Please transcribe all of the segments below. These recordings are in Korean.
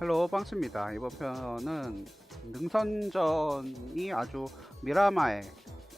헬로 빵스입니다. 이번 편은 능선전이 아주 미라마의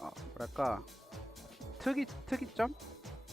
어, 뭐랄까 특이 특이점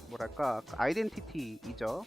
뭐랄까 아이덴티티이죠.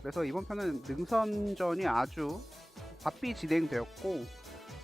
그래서 이번 편은 능선전이 아주 바삐 진행되었고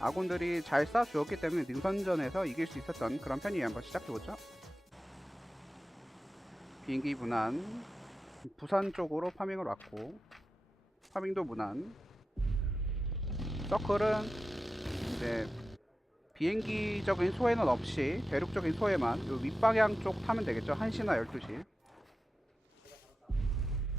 아군들이 잘 쏴주었기 때문에 능선전에서 이길 수 있었던 그런 편이에요. 한번 시작해보죠. 비행기 문안 부산 쪽으로 파밍을 왔고 파밍도 문안 서클은 이제 비행기적인 소해는 없이 대륙적인 소해만 요 윗방향 쪽 타면 되겠죠? 1시나 12시.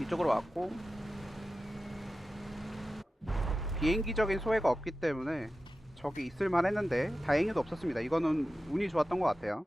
이쪽으로 왔고 비행기적인 소해가 없기 때문에 저기 있을만 했는데 다행히도 없었습니다. 이거는 운이 좋았던 것 같아요.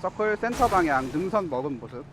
서클 센터 방향 능선 먹은 모습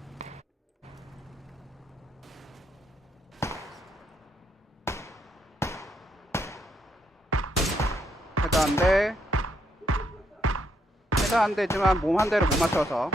헤드 한 대지만 몸 한 대를 못 맞춰서.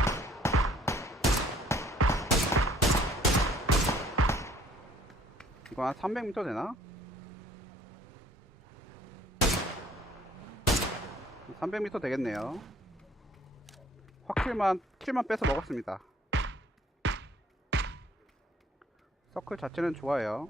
이거 한 300m 되나? 300m 되겠네요. 확킬만, 킬만 빼서 먹었습니다. 서클 자체는 좋아요.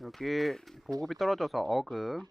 여기 보급이 떨어져서 어그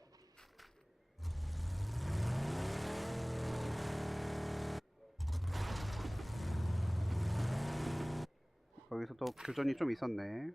거기서도 교전이 좀 있었네.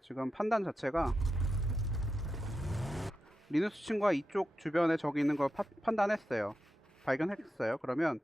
지금 판단 자체가 리누스 친구가 이쪽 주변에 저기 있는 걸 파- 판단했어요. 발견했어요. 그러면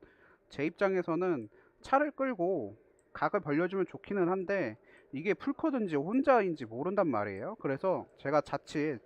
제 입장에서는 차를 끌고 각을 벌려주면 좋기는 한데 이게 풀코드인지 혼자인지 모른단 말이에요. 그래서 제가 자칫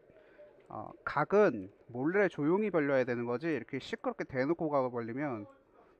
어, 각은 몰래 조용히 벌려야 되는 거지 이렇게 시끄럽게 대놓고 각을 벌리면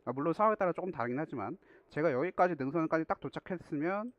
아, 물론 상황에 따라 조금 다르긴 하지만 제가 여기까지 능선까지 딱 도착했으면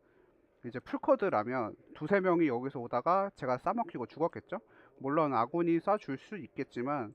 이제 풀코드라면 두세 명이 여기서 오다가 제가 싸먹히고 죽었겠죠. 물론 아군이 쏴줄 수 있겠지만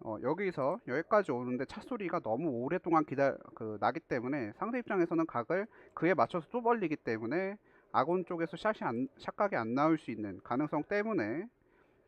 어, 여기서 여기까지 오는데 차 소리가 너무 오랫동안 기다 그 나기 때문에 상대 입장에서는 각을 그에 맞춰서 또 벌리기 때문에 아군 쪽에서 샷이 안, 샷각이 안 나올 수 있는 가능성 때문에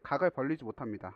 각을 벌리지 못합니다.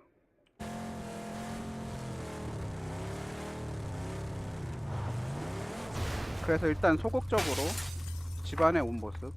그래서 일단 소극적으로 집안에 온 모습.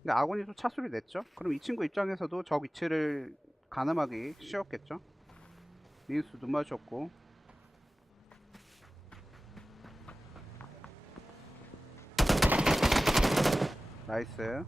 근데 아군이 또 차수리 냈죠? 그럼 이 친구 입장에서도 저 위치를 가늠하기 쉬웠겠죠? 민수 눈 마주쳤고 나이스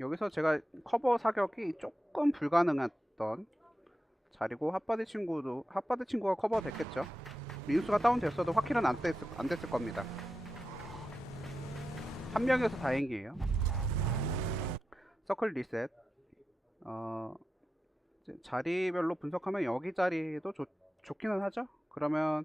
여기서 제가 커버 사격이 조금 불가능했던 자리고 핫바디 친구도 핫바디 친구가 커버 됐겠죠. 민수가 다운됐어도 확킬은 안 됐을, 안 됐을 겁니다. 한 명이어서 다행이에요. 서클 리셋. 어 자리별로 분석하면 여기 자리도 좋, 좋기는 하죠? 그러면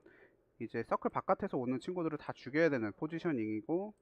이제 서클 바깥에서 오는 친구들을 다 죽여야 되는 포지셔닝이고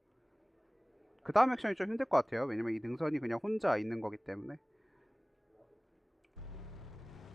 그 다음 액션이 좀 힘들 것 같아요. 왜냐면 이 능선이 그냥 혼자 있는 거기 때문에.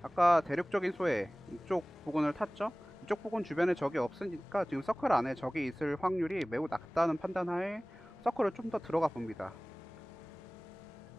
아까 대륙적인 소해 이쪽 부근을 탔죠? 이쪽 부근 주변에 적이 없으니까 지금 서클 안에 적이 있을 확률이 매우 낮다는 판단하에 서클을 좀 더 들어가 봅니다.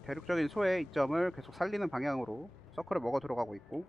대륙적인 소해 이점을 계속 살리는 방향으로 서클을 먹어 들어가고 있고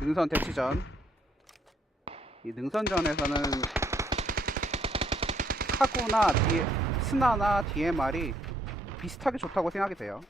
능선 대치전 이 능선전에서는 카구나 디, 스나나 DMR이 비슷하게 좋다고 생각이 돼요.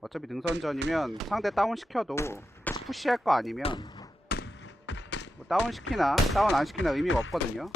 어차피 능선전이면 상대 다운 시켜도 푸시할 거 아니면 뭐 다운 시키나 다운 안 시키나 의미가 없거든요.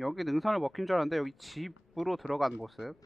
여기 능선을 먹힌 줄 알았는데 여기 집으로 들어간 모습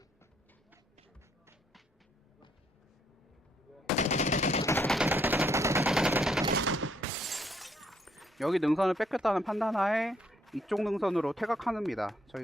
여기 능선을 뺏겼다는 판단하에 이쪽 능선으로 퇴각합니다. 저희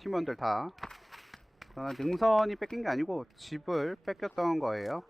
팀원들 다. 그러나 능선이 뺏긴 게 아니고 집을 뺏겼던 거예요.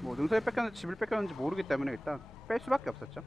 뭐 능선이 뺏겼는지 집을 뺏겼는지 모르기 때문에 일단 뺄 수밖에 없었죠.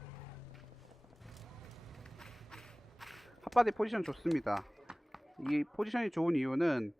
핫바디 포지션 좋습니다. 이 포지션이 좋은 이유는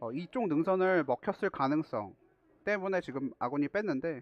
어, 이쪽 능선을 먹혔을 가능성 때문에 지금 아군이 뺐는데 어,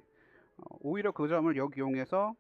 오히려 그 점을 역이용해서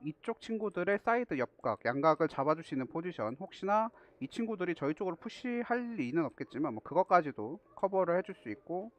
이쪽 친구들의 사이드 옆각, 양각을 잡아줄 수 있는 포지션 혹시나 이 친구들이 저희 쪽으로 푸시할 리는 없겠지만 뭐 그것까지도 커버를 해줄 수 있고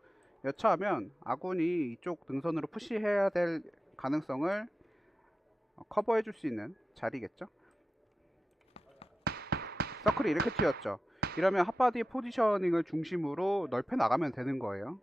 여차하면 아군이 이쪽 능선으로 푸시해야 될 가능성을 어, 커버해 줄 수 있는 자리겠죠. 서클이 이렇게 튀었죠. 이러면 핫바디 포지셔닝을 중심으로 넓혀 나가면 되는 거예요.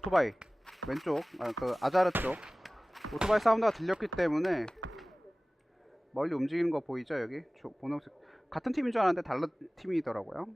오토바이 왼쪽 아, 그 아자르 쪽. 오토바이 사운드가 들렸기 때문에 멀리 움직이는 거 보이죠 여기? 조- 분홍색. 같은 팀인 줄 알았는데 다른 팀이더라고요.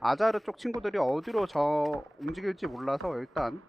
아자르 쪽 친구들이 어디로 저 움직일지 몰라서 일단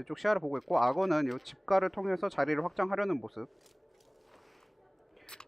이쪽 시야를 보고 있고 악어는 요 집가를 통해서 자리를 확장하려는 모습.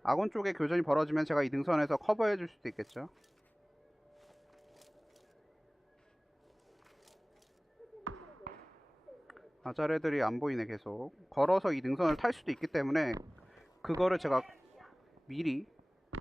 악원 쪽에 교전이 벌어지면 제가 이 능선에서 커버해 줄 수도 있겠죠 아자레들이 안 보이네 계속. 걸어서 이 능선을 탈 수도 있기 때문에 그거를 제가 미리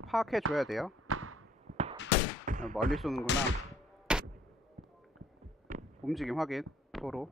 파악해 줘야 돼요. 아, 멀리 쏘는구나. 움직임 확인. 도로.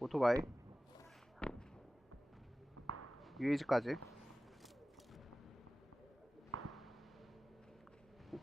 오토바이. UAG까지.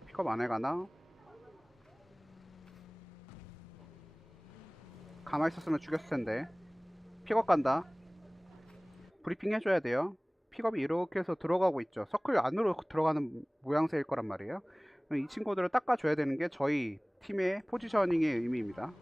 픽업 안 해가나? 가만히 있었으면 죽였을 텐데. 픽업 간다. 브리핑 해줘야 돼요. 픽업이 이렇게 해서 들어가고 있죠. 서클 안으로 들어가는 모양새일 거란 말이에요. 이 친구들을 닦아줘야 되는 게 저희 팀의 포지셔닝의 의미입니다.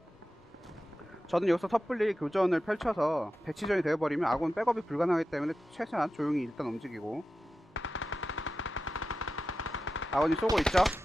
저는 여기서 섣불리 교전을 펼쳐서 배치전이 되어버리면 아군 백업이 불가능하기 때문에 최대한 조용히 일단 움직이고. 아군이 쏘고 있죠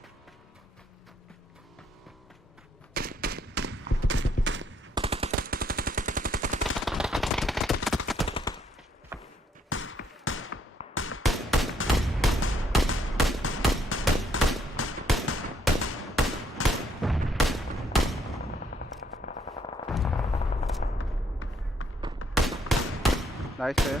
나이스.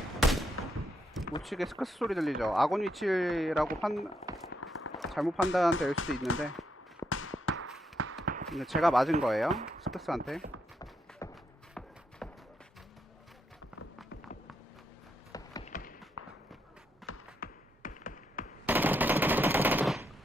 우측에 스커스 소리 들리죠? 아군 위치라고 판 잘못 판단될 수도 있는데. 근데 제가 맞은 거예요 스커스한테.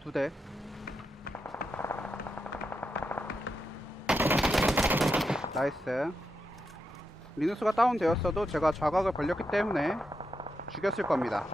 두대. 나이스 리누스가 다운되었어도 제가 좌각을 걸렸기 때문에 죽였을 겁니다.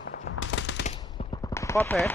코앞에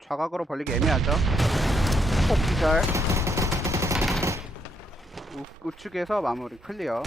좌각으로 벌리기 애매하죠. 폭 기절. 우, 우측에서 마무리 클리어.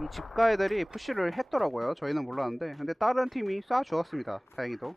이 집가 애들이 푸시를 했더라고요. 저희는 몰랐는데. 근데 다른 팀이 쏴 주었습니다. 다행히도.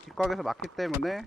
뒷각에서 맞기 때문에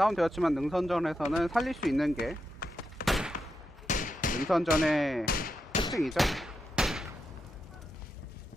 다운되었지만 능선전에서는 살릴 수 있는 게 능선전의 특징이죠.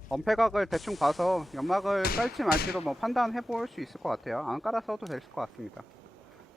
엄폐각을 대충 봐서 연막을 깔지 말지도 뭐 판단해 볼 수 있을 것 같아요. 안 깔아서도 될 것 같습니다.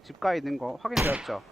집가에 있는 거 확인되었죠.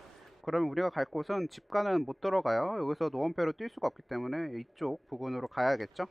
그러면 우리가 갈 곳은 집가는 못 들어가요. 여기서 노원패로 뛸 수가 없기 때문에 이쪽 부근으로 가야겠죠.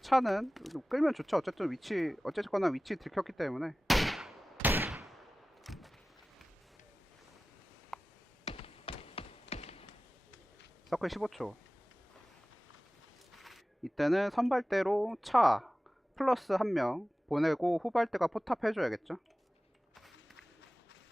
차는 끌면 좋죠. 어쨌든 위치 어쨌거나 위치 들켰기 때문에 서클 15초. 이때는 선발대로 차 플러스 한 명 보내고 후발대가 포탑 해줘야겠죠.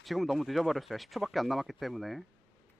지금 너무 늦어버렸어요. 10초밖에 안 남았기 때문에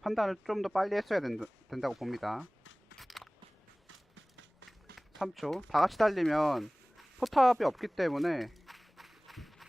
판단을 좀 더 빨리 했어야 된, 된다고 봅니다. 3초. 다 같이 달리면 포탑이 없기 때문에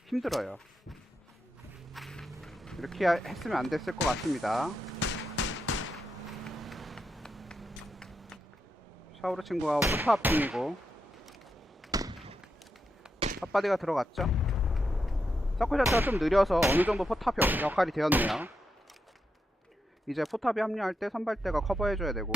힘들어요. 이렇게 하- 했으면 안 됐을 것 같습니다. 샤오르 친구가 포탑 중이고. 핫바디가 들어갔죠? 서클 자체가 좀 느려서 어느 정도 포탑이 역- 역할이 되었네요. 이제 포탑이 합류할 때 선발대가 커버해줘야 되고.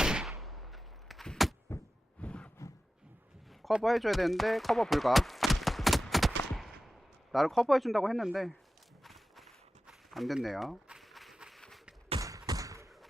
커버해줘야 되는데 커버 불가. 나를 커버해준다고 했는데 안됐네요.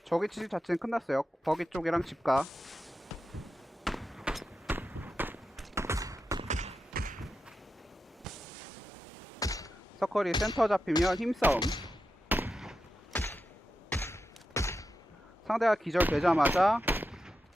저기 칠 자체는 끝났어요. 버기 쪽이랑 집가 서클이 센터 잡히면 힘싸움. 상대가 기절되자마자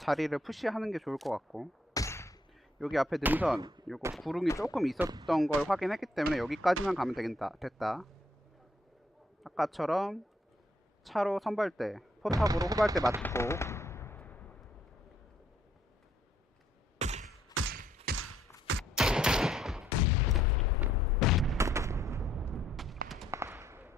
자리를 푸시하는 게 좋을 것 같고. 여기 앞에 능선 요거 구름이 조금 있었던 걸 확인했기 때문에 여기까지만 가면 되겠다 됐다. 아까처럼 차로 선발대 포탑으로 후발대 맞고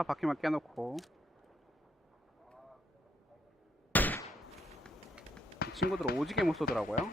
차 바퀴만 깨놓고. 이 친구들 오지게 못 쏘더라고요.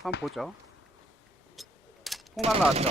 한번 보죠. 폭 날라왔죠.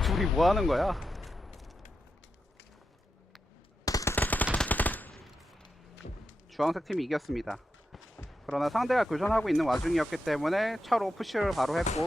둘이 뭐 하는 거야? 주황색 팀이 이겼습니다. 그러나 상대가 교전하고 있는 와중이었기 때문에 차로 푸시를 바로 했고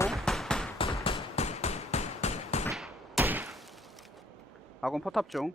아군 포탑 중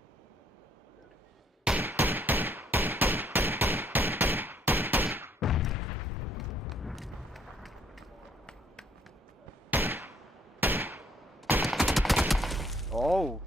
어우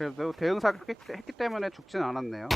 그래도 대응사 했기, 했기 때문에 죽진 않았네요.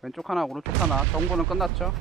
왼쪽 하나, 오른쪽 하나. 정보는 끝났죠?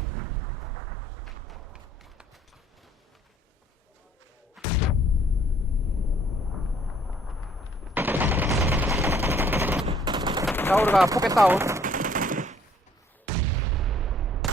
샤오르가 포켓 다운.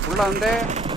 몰랐는데.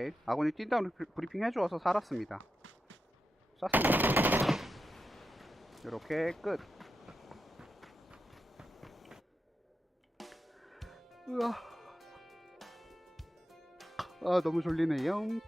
오케이. 아군이 뛴다운 브리핑 해주어서 살았습니다. 쐈습니다. 이렇게 끝. 으아. 아, 너무 졸리네요.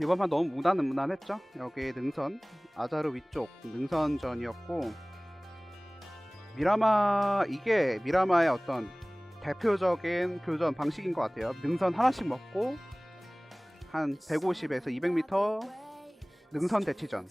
이번 판 너무 무난은 무난했죠? 여기 능선, 아자르 위쪽 능선전이었고, 미라마, 이게 미라마의 어떤 대표적인 교전 방식인 것 같아요. 능선 하나씩 먹고, 한 150에서 200m 능선 대치전.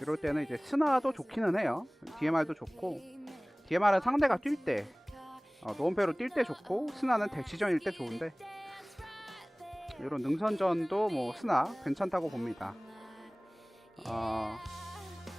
이럴 때는 이제 스나도 좋기는 해요. DMR도 좋고, DMR은 상대가 뛸 때, 어, 노원패로 뛸 때 좋고 스나는 대치전일 때 좋은데 이런 능선전도 뭐 스나 괜찮다고 봅니다. 어,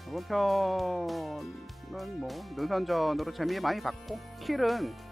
이번 편은 뭐 능선전으로 재미 많이 봤고 킬은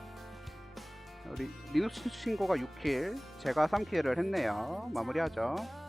우리 리눅스 친구가 6킬, 제가 3킬을 했네요. 마무리하죠.